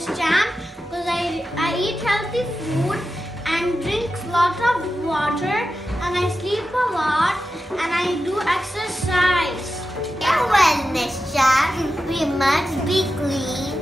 wellness champ because I, I eat healthy food and drink lot of water and I sleep a lot and I do exercise. A wellness champ, we must be clean.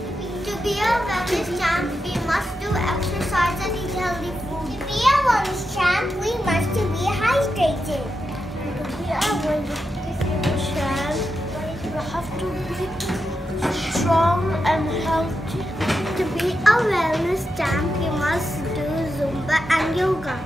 To be a wellness champ, we must do exercise and eat healthy food. To be a wellness champ, we to be strong and healthy. To be a wellness champ, you must do Zumba and yoga.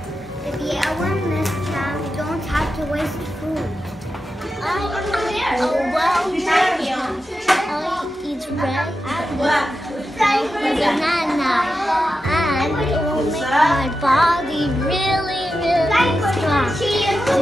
To be a wellness champ, you don't have to waste food. I am a well champion. I eat red and banana and it will make my body really, really strong.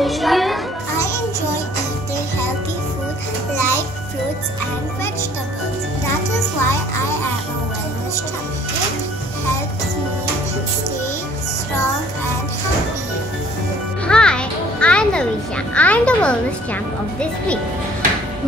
I'm Alicia. I'm the wellness champ of this week.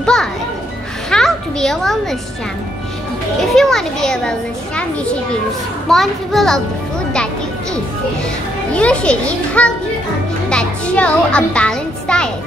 But how to be a wellness champ? If you want to be a wellness champ, you should be responsible of the food that you eat. You should eat healthy that show a balanced diet.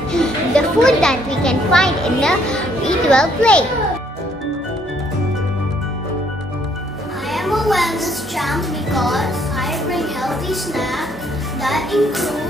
The food that we can find in the Eat Well plate. I am a wellness champ because I bring healthy snacks that includes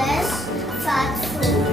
less fat food.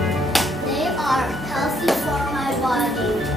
They are healthy for my body.